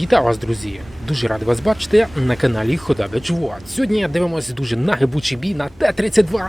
Вітаю вас, друзі! Дуже радий вас бачити на каналі Ходабич Вот. Сьогодні дивимося дуже нагибучий бій на Т-32.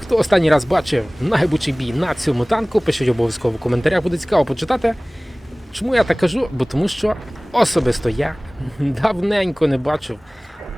Хто останній раз бачив нагибучий бій на цьому танку, пишіть обов'язково в коментарях, буде цікаво почитати. Чому я так кажу? Бо тому що особисто я давненько не бачив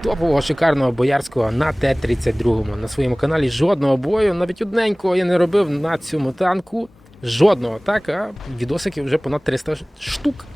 топового шикарного боярського на Т-32. На своєму каналі жодного бою, навіть одненького я не робив на цьому танку. Жодного, так, а відосиків вже понад 300 штук.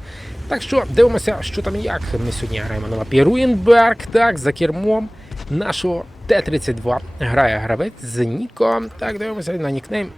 Так що дивимося, що там і як. Ми сьогодні граємо на мапі Руїнберг, так, за кермом нашого Т-32 грає гравець з ніком. Так, дивимося на нікнейм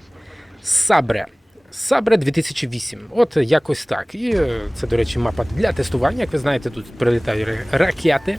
Сабре. Сабре 2008. От якось так. І е, це, до речі, мапа для тестування. Як ви знаєте, тут прилітають ракети.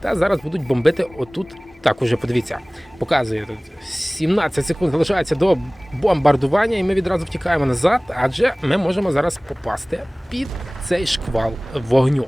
Та зараз будуть бомбити отут. Так, уже подивіться, показує тут 17 секунд залишається до бомбардування, і ми відразу втікаємо назад, адже ми можемо зараз попасти під цей шквал вогню.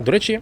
До речі,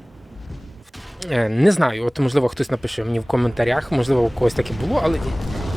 е, не знаю, от можливо хтось напише мені в коментарях, можливо, у когось таке було, але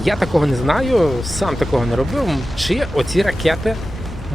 я такого не знаю, сам такого не робив. Чи оці ракети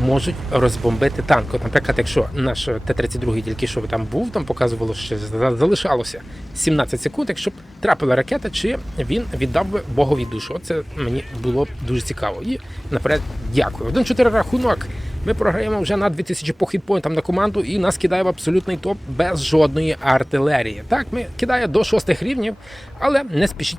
можуть розбомбити танк? От, наприклад, якщо наш Т-32 тільки що там був, там показувало, що залишалося 17 секунд, якщо б трапила ракета, чи він віддав би Богові душу. Це мені було дуже цікаво. І наперед дякую. 1-4 рахунок. Ми програємо вже на 2000 по хітпоінтам на команду і нас кидає в абсолютний топ без жодної артилерії. Так, ми кидає до шостих рівнів, але не спішіть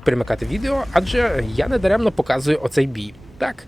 перемикати відео, адже я не даремно показую оцей бій. Так.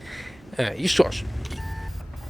Е, І що ж,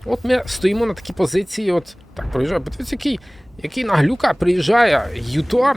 От ми стоїмо на такій позиції. От так проїжджає. Подивіться, який, який наглюка приїжджає Юто,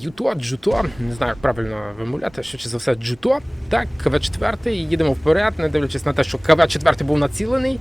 Юто, Джуто, не знаю, як правильно вимовляти, що чи за все Джуто. Так, КВ-4, їдемо вперед, не дивлячись на те, що КВ-4 був націлений.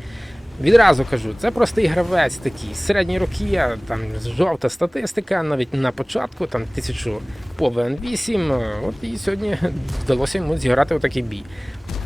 Відразу кажу, це простий гравець такий, середні роки, там жовта статистика, навіть на початку, там тисячу по ВН8. От і сьогодні вдалося йому зіграти отакий бій.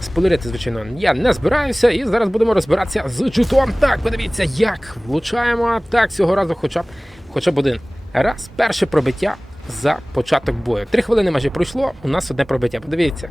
Спойлерити, звичайно, я не збираюся, і зараз будемо розбиратися з джутом. Так, подивіться, як влучаємо. Так, цього разу хоча б хоча б один раз. Перше пробиття за початок бою. Три хвилини майже пройшло. У нас одне пробиття. Подивіться,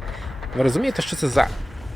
ви розумієте, що це за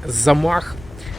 замах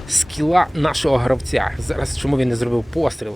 скіла нашого гравця? Зараз чому він не зробив постріл?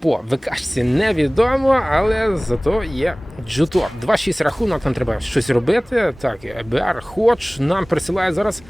По ВКшці невідомо, але зато є джуто. 2-6 рахунок, нам треба щось робити. Так, БР Хоч нам присилає зараз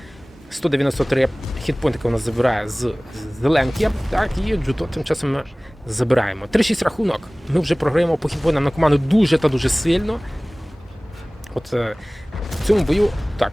193 хітпоінтика у нас забирає з зеленки. Так, і джуто тим часом ми забираємо. 3-6 рахунок. Ми вже програємо по хітпоінтам на команду дуже та дуже сильно. От е, в цьому бою так.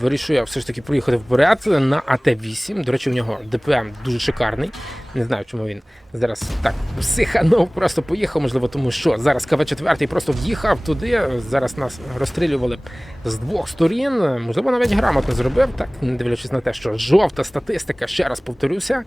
Вирішую я все ж таки проїхати вперед на АТ-8. До речі, у нього ДПМ дуже шикарний. Не знаю, чому він зараз так психанув, просто поїхав, можливо, тому що зараз КВ-4 просто в'їхав туди. Зараз нас розстрілювали з двох сторін. Можливо, навіть грамотно зробив, так, не дивлячись на те, що жовта статистика, ще раз повторюся.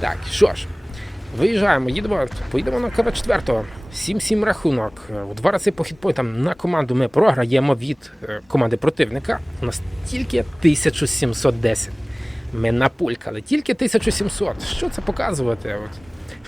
Так, що ж, Виїжджаємо, їдемо, поїдемо на КВ-4. 7-7 рахунок. У два рази по хітпоінтам на команду ми програємо від е, команди противника. У нас тільки 1710. Ми напулькали, тільки 1700. Що це показувати? От.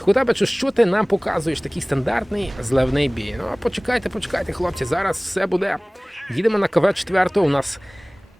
Худабичу, що ти нам показуєш? Такий стандартний зливний бій. Ну, а почекайте, почекайте, хлопці, зараз все буде. Їдемо на КВ-4. У нас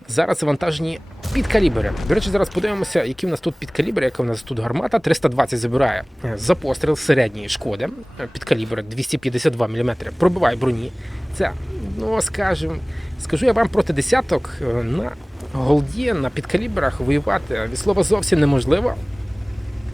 Зараз завантажені підкалібри. До речі, зараз подивимося, які в нас тут підкалібри, яка в нас тут гармата. 320 забирає е, за постріл середньої шкоди. Е, Підкалібр 252 мм. Пробиває броні. Це, ну скажімо, скажу я вам проти десяток е, на голді, на підкалібрах воювати від слова зовсім неможливо.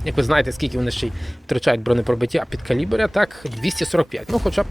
Як ви знаєте, скільки вони ще й втрачають бронепробиття під калібри, так 245. Ну, хоча б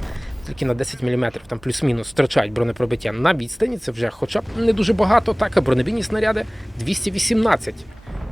тільки на 10 мм, там плюс-мінус втрачають бронепробиття на відстані. Це вже хоча б не дуже багато. Так, а бронебійні снаряди 218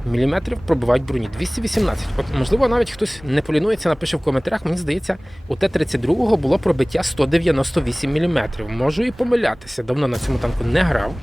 мм пробивають броні. 218. От можливо, навіть хтось не полінується, напише в коментарях. Мені здається, у Т-32 було пробиття 198 мм. Можу і помилятися. Давно на цьому танку не грав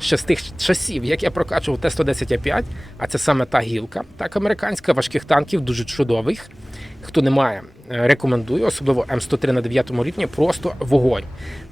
ще з тих часів, як я прокачував Т-110А5, а це саме та гілка, так американська, важких танків, дуже чудових. Хто не має, е, рекомендую, особливо М103 на 9 рівні, просто вогонь.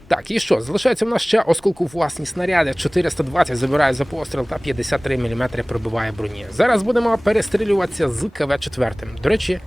Так, і що? Залишається в нас ще осколку власні снаряди, 420 забирає за постріл та 53 мм пробиває броні. Зараз будемо перестрілюватися з КВ-4. До речі,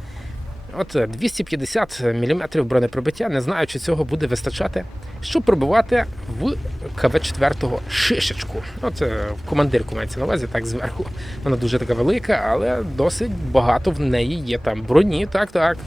От е, 250 мм бронепробиття, не знаю, чи цього буде вистачати, щоб пробивати в КВ-4 шишечку. От е, командирку мається на увазі, так зверху. Вона дуже така велика, але досить багато в неї є там броні. Так, так.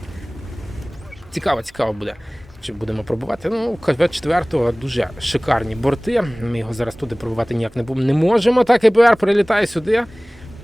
Цікаво, цікаво буде. Чи будемо пробувати? Ну, КВ-4 дуже шикарні борти. Ми його зараз туди пробувати ніяк не, не можемо. Так, ЕБР прилітає сюди.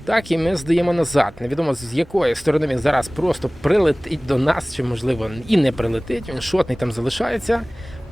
Так, і ми здаємо назад. Невідомо з якої сторони він зараз просто прилетить до нас, чи можливо і не прилетить. Він шотний там залишається.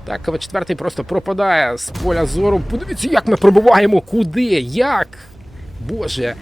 Так, КВ-4 просто пропадає з поля зору. Подивіться, як ми пробуваємо, куди, як. Боже.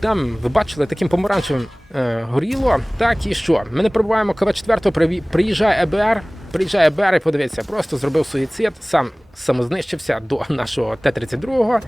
Там, ви бачили, таким помаранчевим е, горіло. Так і що? Ми не пробуваємо КВ-4, приві- приїжджає ЕБР, приїжджає ЕБР і подивіться, просто зробив суїцид, сам самознищився до нашого Т-32.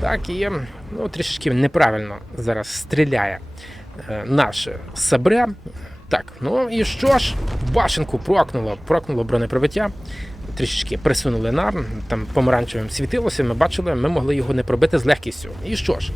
Так і ну, трішечки неправильно зараз стріляє е, наше Сабре. Так, ну і що ж, башенку прокнуло, прокнуло бронепробиття. Трішечки присунули нам, там помаранчевим світилося, ми бачили, ми могли його не пробити з легкістю. І що ж,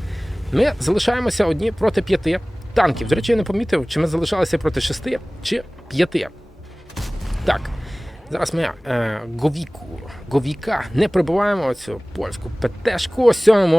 ми залишаємося одні проти п'яти танків. До речі, я не помітив, чи ми залишалися проти шести чи п'яти. Так, зараз ми е, Говіку, Говіка не прибуваємо цю польську ПТшку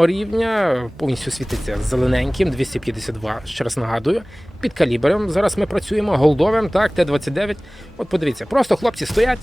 рівня, повністю світиться зелененьким, 252, ще раз нагадую, під калібром. Зараз ми працюємо голдовим, так, Т-29. От подивіться, просто хлопці стоять.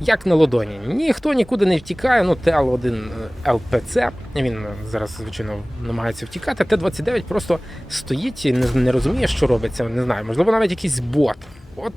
Як на ладоні. Ніхто нікуди не втікає. Ну, ТЛ-1 ЛПЦ. Він е, зараз, звичайно, намагається втікати. Т-29 просто стоїть і не, не розуміє, що робиться. Не знаю, можливо, навіть якийсь бот. От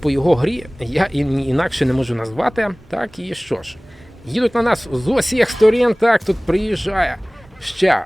по його грі я інакше не можу назвати. Так і що ж. Їдуть на нас з усіх сторін. Так, тут приїжджає ще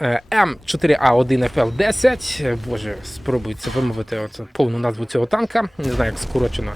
е, М4А1ФЛ10. Е, Боже, спробую це вимовити от, повну назву цього танка. Не знаю, як скорочено.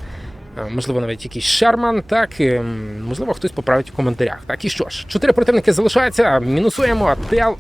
Е, Можливо, навіть якийсь Шерман, так можливо, хтось поправить у коментарях. Так і що ж, чотири противники залишаються. Мінусуємо ТЛ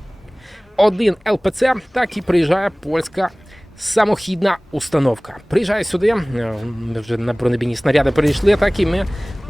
1 ЛПЦ, так і приїжджає польська самохідна установка. Приїжджає сюди. е, Ми вже на бронебійні снаряди перейшли. Так і ми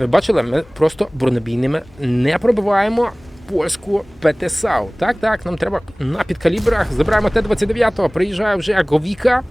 бачили, ми просто бронебійними не пробиваємо польську ПТСАУ. Так, так, нам треба на підкалібрах. Забираємо Т-29, приїжджає вже Говіка.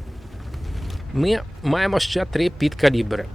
Ми маємо ще три підкалібри.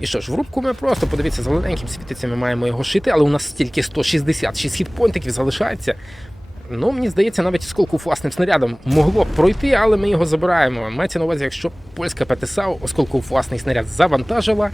І що ж, в рубку ми просто подивіться, зелененьким світиться, ми маємо його шити, але у нас тільки 166 хітпойнтиків залишається. Ну, мені здається, навіть осколку власним снарядом могло б пройти, але ми його забираємо. Мається на увазі, якщо польська ПТСАУ осколку власний снаряд завантажила,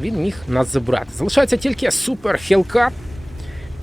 він міг нас забрати. Залишається тільки супер Хелкат.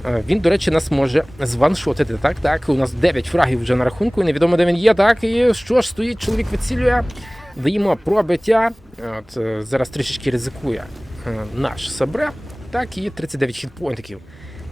Е, Він, до речі, нас може званшотити. Так, так. У нас 9 фрагів вже на рахунку, і невідомо, де він є. Так, і що ж стоїть, чоловік відцілює. Даємо пробиття. От, е, зараз трішечки ризикує е, наш Сабре. Так, і 39 хітпойнтиків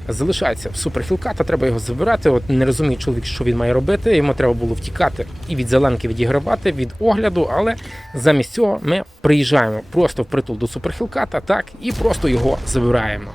залишається в суперхілката, треба його забирати. От не розуміє чоловік, що він має робити. Йому треба було втікати і від зеленки відігравати, від огляду, але замість цього ми приїжджаємо просто в притул до суперхілката, так, і просто його забираємо.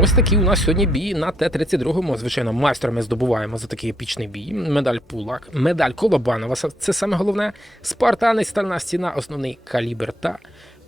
Ось такий у нас сьогодні бій на Т-32. Звичайно, майстер ми здобуваємо за такий епічний бій. Медаль Пулак, медаль Колобанова. Це саме головне. Спартанець, стальна стіна, основний калібр та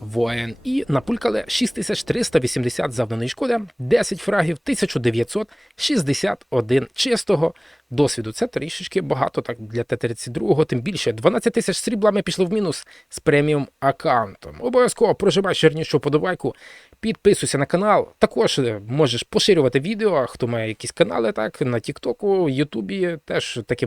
воїн. І напулькали 6380 завданої шкоди, 10 фрагів, 1961 чистого досвіду. Це трішечки багато так для Т-32, тим більше 12 тисяч срібла ми пішли в мінус з преміум аккаунтом. Обов'язково прожимай чернішу подобайку, підписуйся на канал. Також е, можеш поширювати відео, хто має якісь канали, так на Тіктоку, Ютубі теж таке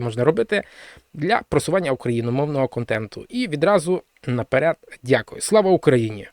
можна робити для просування україномовного контенту. І відразу наперед дякую. Слава Україні!